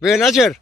Ven, Asher.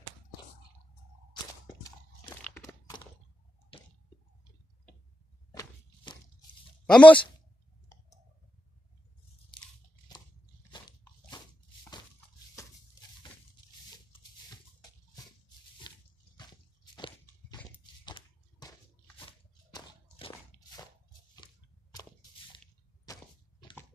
¿Vamos?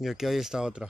Y aquí hay esta otra.